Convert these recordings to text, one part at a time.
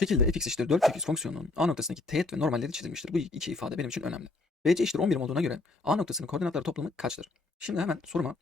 şekilde fx eşittir 4 kök x fonksiyonunun a noktasındaki teğet ve normalleri çizilmiştir. Bu iki ifade benim için önemli. bc eşittir 11 olduğuna göre a noktasının koordinatları toplamı kaçtır? Şimdi hemen soruma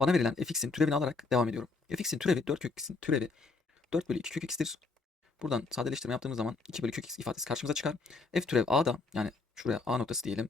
bana verilen fx'in türevini alarak devam ediyorum. fx'in türevi 4 kök x'in türevi 4 bölü 2 kök x'tir. Buradan sadeleştirme yaptığımız zaman 2 bölü kök x ifadesi karşımıza çıkar. f türev a'da yani şuraya a noktası diyelim.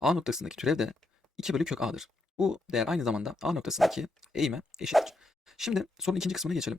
a noktasındaki türev de 2 bölü kök a'dır. Bu değer aynı zamanda a noktasındaki eğime eşittir. Şimdi sorunun ikinci kısmına geçelim.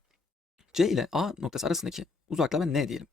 C ile A noktası arasındaki uzaklığa ben ne diyelim?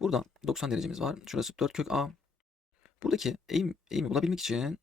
Burada 90 derecemiz var. Şurası 4 kök A. Buradaki eğim, eğimi bulabilmek için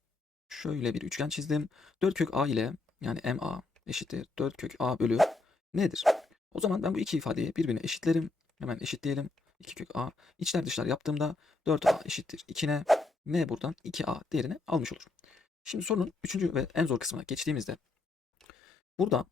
şöyle bir üçgen çizdim. 4 kök A ile yani MA eşittir 4 kök A bölü nedir? O zaman ben bu iki ifadeyi birbirine eşitlerim. Hemen eşitleyelim. 2 kök A. İçler dışlar yaptığımda 4A eşittir 2N. N buradan 2A değerini almış olur. Şimdi sorunun üçüncü ve en zor kısmına geçtiğimizde burada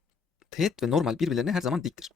teğet ve normal birbirlerine her zaman diktir.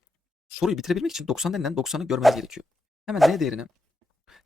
Soruyu bitirebilmek için 90 denilen 90'ı görmeniz gerekiyor. Hemen n değerini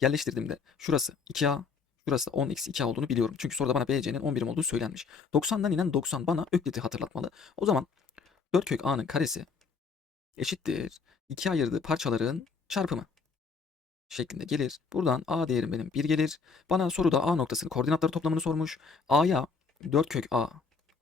yerleştirdiğimde şurası 2a, şurası da 10 eksi 2a olduğunu biliyorum. Çünkü soruda bana bc'nin 10 birim olduğu söylenmiş. 90'dan inen 90 bana Öklit'i hatırlatmalı. O zaman 4 kök a'nın karesi eşittir 2 ayırdığı parçaların çarpımı şeklinde gelir. Buradan a değerim benim 1 gelir. Bana soruda a noktasının koordinatları toplamını sormuş. a'ya 4 kök a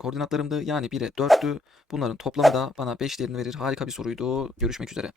koordinatlarımdı. Yani 1'e 4'tü. Bunların toplamı da bana 5 değerini verir. Harika bir soruydu. Görüşmek üzere.